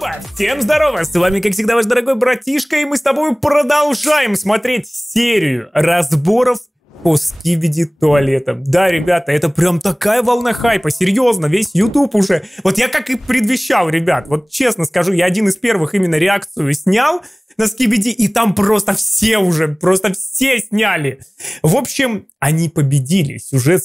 Ютуба! Всем здорово! С вами, как всегда, ваш дорогой братишка, и мы с тобой продолжаем смотреть серию разборов по скибиди туалетам. Да, ребята, это прям такая волна хайпа, серьезно, весь YouTube уже. Вот я как и предвещал, ребят, вот честно скажу, я один из первых именно реакцию снял на скибиди, и там просто все уже, просто все сняли. В общем, они победили, сюжет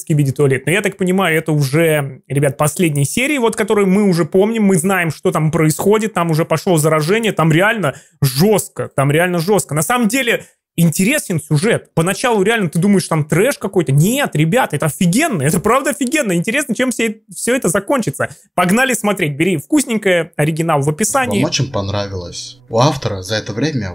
скибиди туалет. Но я так понимаю, это уже, ребят, последней серии, вот которую мы уже помним, мы знаем, что там происходит, там уже пошло заражение, там реально жестко, там реально жестко. На самом деле, интересен сюжет. Поначалу реально ты думаешь, там трэш какой-то. Нет, ребята, это офигенно, это правда офигенно. Интересно, чем все, все это закончится. Погнали смотреть, бери вкусненькое, оригинал в описании. Вам очень понравилось. У автора за это время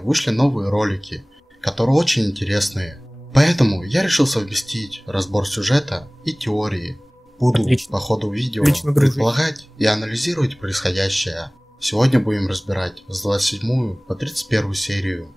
вышли новые ролики, которые очень интересные. Поэтому я решил совместить разбор сюжета и теории. Буду Отлично. по ходу видео Отлично, предполагать и анализировать происходящее. Сегодня будем разбирать с 27 по 31 серию.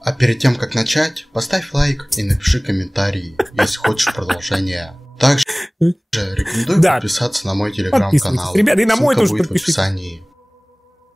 А перед тем, как начать, поставь лайк и напиши комментарий, если хочешь продолжение. Также рекомендую да. подписаться на мой телеграм-канал. Ребята, и на мой тоже будет в описании.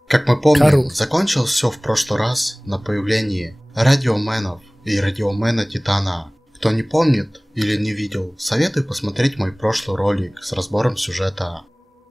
Как мы помним, Хорош. закончилось все в прошлый раз на появлении радиоменов и радиомена Титана. Кто не помнит или не видел, советую посмотреть мой прошлый ролик с разбором сюжета.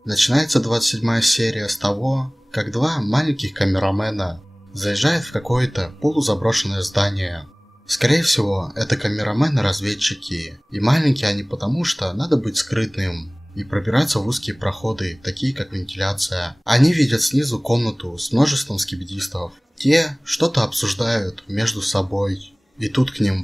Начинается 27 серия с того, как два маленьких камерамена заезжает в какое-то полузаброшенное здание. Скорее всего, это камерамены-разведчики, и маленькие они потому, что надо быть скрытным и пробираться в узкие проходы, такие как вентиляция. Они видят снизу комнату с множеством скибидистов. Те что-то обсуждают между собой, и тут к ним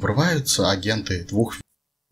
врываются агенты двух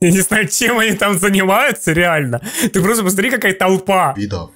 я не знаю, чем они там занимаются, реально. Ты просто посмотри, какая толпа. Видов.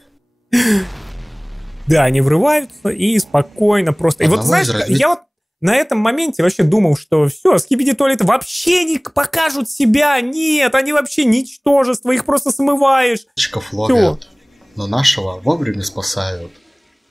Да, они врываются и спокойно просто... И вот знаешь, я вот на этом моменте вообще думал, что все, скибиди туалет вообще не покажут себя. Нет, они вообще ничтожество, их просто смываешь. Чиков ловят, все. но нашего вовремя спасают.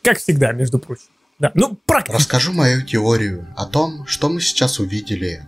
Как всегда, между прочим. Да, ну практика. Расскажу мою теорию о том, что мы сейчас увидели.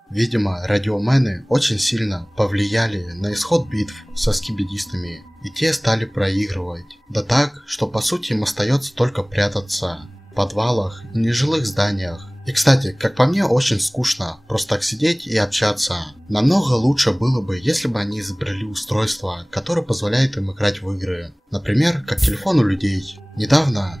Видимо, радиомены очень сильно повлияли на исход битв со скибидистами и те стали проигрывать. Да так, что по сути им остается только прятаться в подвалах и нежилых зданиях. И кстати, как по мне, очень скучно просто так сидеть и общаться. Намного лучше было бы, если бы они изобрели устройство, которое позволяет им играть в игры. Например, как телефон у людей. Недавно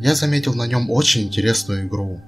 я заметил на нем очень интересную игру.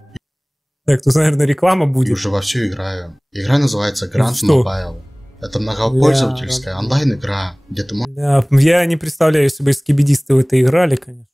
Так, тут, наверное, реклама будет. И уже вовсю играю. Игра называется Grand ну, Mobile. Это многопользовательская да. онлайн-игра, где ты можешь... Да, я не представляю, если бы скибидисты в это играли, конечно.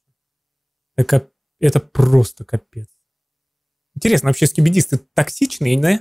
Это, это просто капец. Интересно, вообще скибидисты токсичные, да?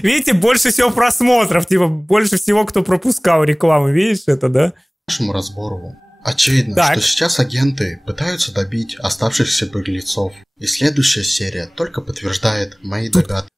Видите, больше всего просмотров, типа, больше всего, кто пропускал рекламу, видишь это, да? Нашему разбору. Очевидно, так. что сейчас агенты пытаются добить оставшихся беглецов. И следующая серия только подтверждает мои Тут догадки.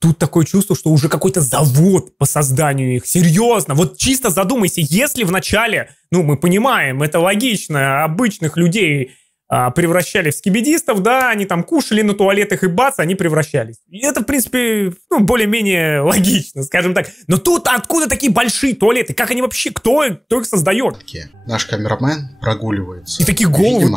Тут такое чувство, что уже какой-то завод по созданию их. Серьезно, вот чисто задумайся, если в начале, ну, мы понимаем, это логично, обычных людей а, превращали в скибидистов, да, они там кушали на туалетах и бац, они превращались. И это, в принципе, ну, более-менее логично, скажем так. Но тут откуда такие большие туалеты? Как они вообще, кто, кто их создает? Наш камерамен прогуливается. И такие головы Видимо,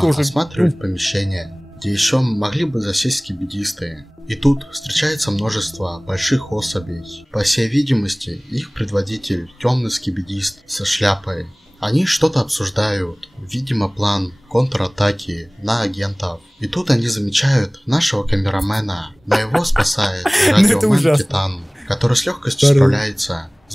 тоже. осматривает помещение, где еще могли бы засесть скибидисты. И тут встречается множество больших особей. По всей видимости, их предводитель темный скибидист со шляпой. Они что-то обсуждают, видимо план контратаки на агентов. И тут они замечают нашего камерамена, но его спасает ну, радиомен Титан, который с легкостью справляется с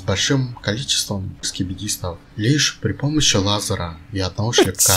большим количеством скибидистов лишь при помощи лазера и одного шлепка.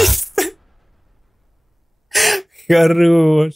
Хорош.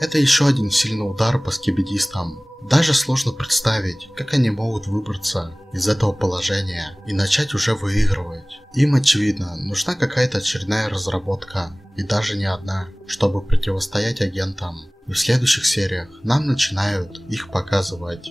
Это еще один сильный удар по скибидистам. Даже сложно представить, как они могут выбраться из этого положения и начать уже выигрывать. Им, очевидно, нужна какая-то очередная разработка, и даже не одна, чтобы противостоять агентам. И в следующих сериях нам начинают их показывать.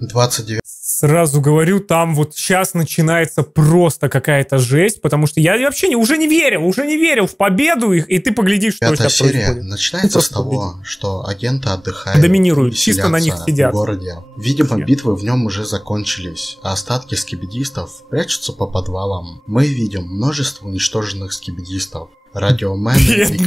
29 Сразу говорю, там вот сейчас начинается просто какая-то жесть, потому что я вообще не, уже не верил, уже не верил в победу, и, и ты поглядишь, что Пятая сейчас серия происходит. начинается с того, победить. что агенты отдыхают Доминируют, чисто на них сидят. в городе. Видимо, Все. битвы в нем уже закончились, а остатки скибидистов прячутся по подвалам. Мы видим множество уничтоженных скибидистов. Радиомены и Бедный.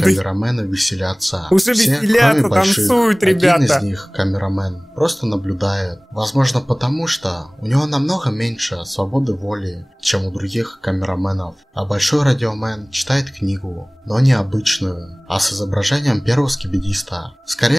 камерамены веселятся. Уже Все, веселятся, кроме больших. танцуют, Один ребята. из них, камерамен, просто наблюдает. Возможно потому, что у него намного меньше свободы воли, чем у других камераменов. А большой радиомен читает книгу, но не обычную, а с изображением первого скибидиста. Скорее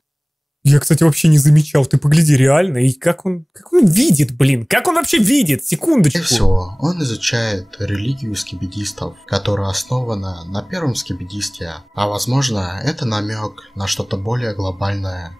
Я, кстати, вообще не замечал. Ты погляди, реально. И как он, как он видит, блин. Как он вообще видит? Секундочку. всего, он изучает религию скибидистов, которая основана на первом скибидисте, а возможно это намек на что-то более глобальное.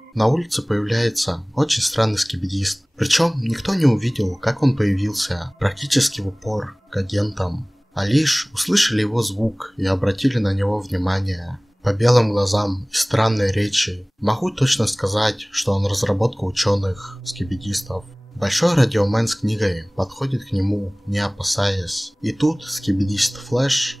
На улице появляется очень странный скибидист, причем никто не увидел, как он появился, практически в упор к агентам, а лишь услышали его звук и обратили на него внимание. По белым глазам и странной речи могу точно сказать, что он разработка ученых, скибидистов. Большой радиомен с книгой подходит к нему, не опасаясь. И тут скибидист Флэш,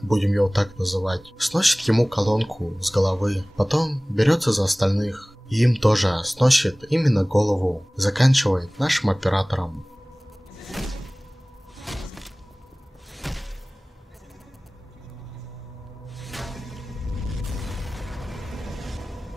будем его так называть, сносит ему колонку с головы. Потом берется за остальных. И им тоже сносит именно голову. Заканчивает нашим оператором.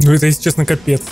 Ну, это, если честно, капец.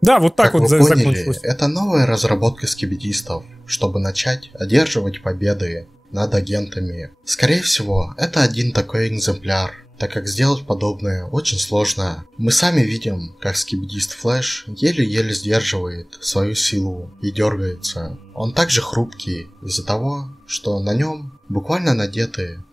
Да, вот так Как вот вы поняли, закончилось. это новая разработка скибидистов, чтобы начать одерживать победы над агентами. Скорее всего, это один такой экземпляр, так как сделать подобное очень сложно. Мы сами видим, как скибидист Флэш еле-еле сдерживает свою силу и дергается. Он также хрупкий из-за того, что на нем буквально надеты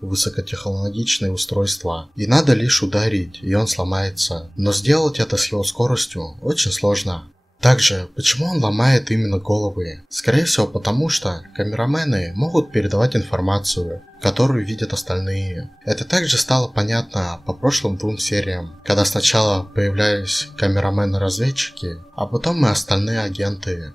высокотехнологичные устройства, и надо лишь ударить, и он сломается. Но сделать это с его скоростью очень сложно. Также, почему он ломает именно головы? Скорее всего потому, что камерамены могут передавать информацию, которую видят остальные. Это также стало понятно по прошлым двум сериям, когда сначала появлялись камерамены-разведчики, а потом и остальные агенты.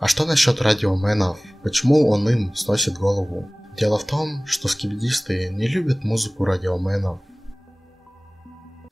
А что насчет радиоменов? Почему он им сносит голову? Дело в том, что скибидисты не любят музыку радиоменов.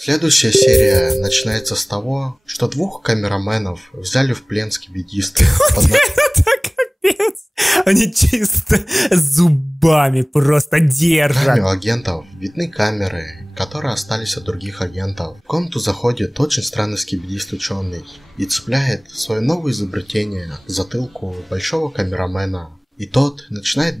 Следующая серия начинается с того, что двух камераменов взяли в плен скибидисты. Это капец. Они чисто зубами просто держат. Кроме агентов видны камеры, которые остались от других агентов. В комнату заходит очень странный скибидист ученый и цепляет свое новое изобретение к затылку большого камерамена. И тот начинает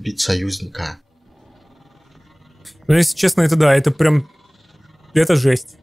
бить союзника. Ну, если честно, это да, это прям... Это жесть.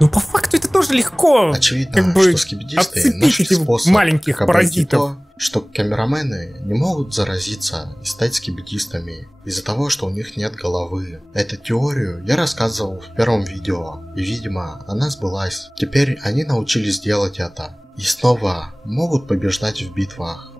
Ну, по факту это тоже легко. Очевидно, как бы что скибидисты нашли способ, маленьких паразитов. то, что камерамены не могут заразиться и стать скибидистами из-за того, что у них нет головы. Эту теорию я рассказывал в первом видео, и видимо, она сбылась. Теперь они научились делать это. И снова могут побеждать в битвах.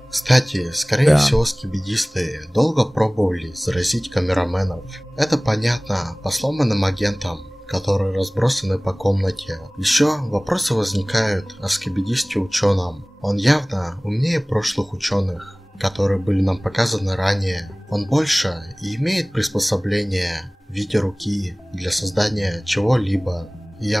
Кстати, скорее Да. всего скибидисты долго пробовали заразить камераменов. Это понятно по сломанным агентам, которые разбросаны по комнате. Еще вопросы возникают о скибидисте ученом. Он явно умнее прошлых ученых, которые были нам показаны ранее. Он больше и имеет приспособление в виде руки для создания чего-либо. И я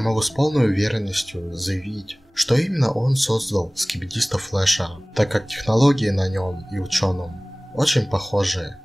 могу с полной уверенностью заявить, что именно он создал скибидиста Флэша, так как технологии на нем и ученом очень похожи.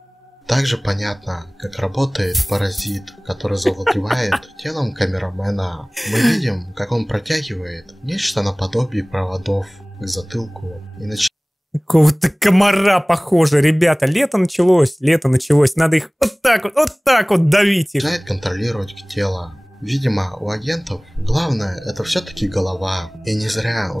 Также понятно, как работает паразит, который завладевает телом камерамена. Мы видим, как он протягивает нечто наподобие проводов к затылку и начинает Какого-то комара похоже, ребята. Лето началось, лето началось. Надо их вот так вот, вот так вот давить их. начинает контролировать тело. Видимо, у агентов главное это все-таки голова. И не зря у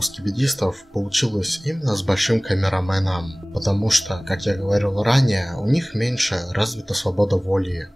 скибидистов получилось именно с большим камераменом. Потому что, как я говорил ранее, у них меньше развита свобода воли.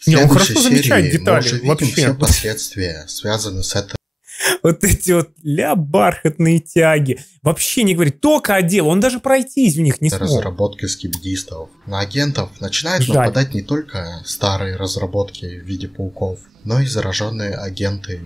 В Не, он следующей хорошо замечает серии мы детали, уже видим вообще. все последствия, связанные с этой вот эти вот ля бархатные тяги. Вообще не говорит, только одел, он даже пройтись в них не смог. Разработки скибдистов. На агентов начинают да. нападать не только старые разработки в виде пауков, но и зараженные агенты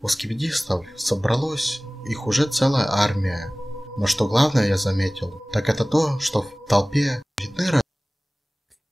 У скибидистов собралось их уже целая армия. Но что главное я заметил, так это то, что в толпе видны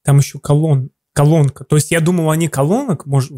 там еще колонн, колонка. То есть я думал, они колонок может,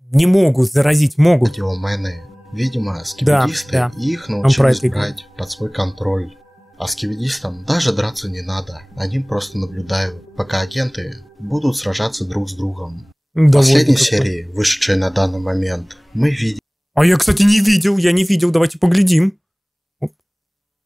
не могут заразить, могут. Радиомены. Видимо, скибидисты да, да. их научились брать под свой контроль. А скивидистам даже драться не надо, они просто наблюдают, пока агенты будут сражаться друг с другом. В последней серии, вышедшей на данный момент, мы видим... А я, кстати, не видел, я не видел, давайте поглядим.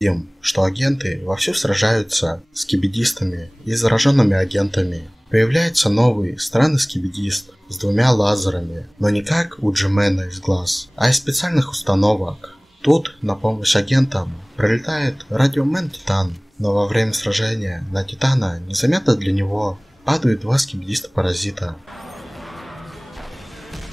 Видим, что агенты вовсю сражаются с кибидистами и зараженными агентами. Появляется новый, странный скибидист с двумя лазерами, но не как у Джимена из глаз, а из специальных установок, Тут на помощь агентам пролетает радиомен Титан, но во время сражения на Титана незаметно для него падают два скибидиста-паразита.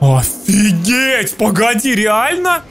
Офигеть! Погоди, реально?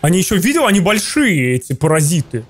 Они еще видел, они большие, эти паразиты.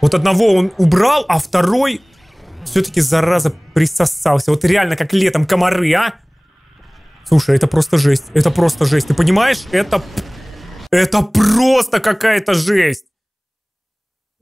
Вот одного он убрал, а второй все-таки, зараза, присосался. Вот реально, как летом комары, а? Слушай, это просто жесть. Это просто жесть. Ты понимаешь? Это... Это просто какая-то жесть.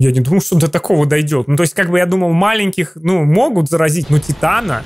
Я не думал, что до такого дойдет. Ну, то есть, как бы я думал, маленьких, ну, могут заразить, но Титана...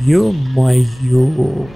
Ё-моё.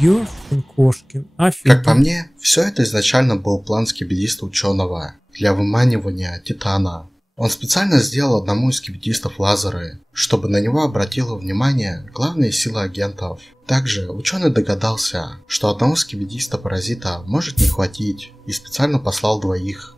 Ёшкин кошкин. Офигеть. Как по мне, все это изначально был план скибидиста ученого для выманивания Титана. Он специально сделал одному из кибетистов лазеры, чтобы на него обратило внимание главные силы агентов. Также ученый догадался, что одного скибидиста-паразита может не хватить, и специально послал двоих.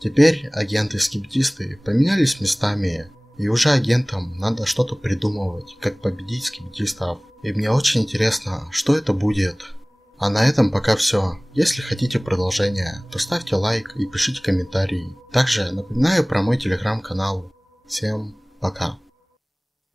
Теперь агенты и скибидисты поменялись местами, и уже агентам надо что-то придумывать, как победить скибидистов. И мне очень интересно, что это будет. А на этом пока все. Если хотите продолжение, то ставьте лайк и пишите комментарии. Также напоминаю про мой телеграм-канал. Всем пока.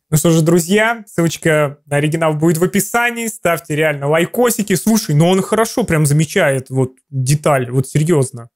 Ну что же, друзья, ссылочка на оригинал будет в описании. Ставьте реально лайкосики. Слушай, ну он хорошо прям замечает вот деталь, вот серьезно.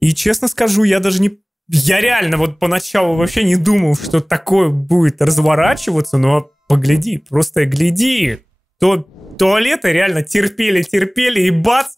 И честно скажу, я даже не... Я реально вот поначалу вообще не думал, что такое будет разворачиваться, но погляди, просто гляди. То туалеты реально терпели, терпели, и бац,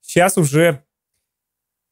сейчас уже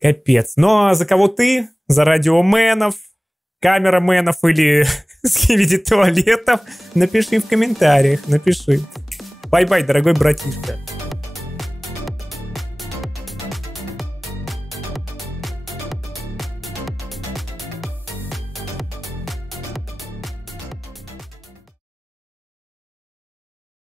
капец. Ну а за кого ты? За радиоменов, камераменов или skibidi туалетов? Напиши в комментариях, напиши. Bye-bye, дорогой братишка.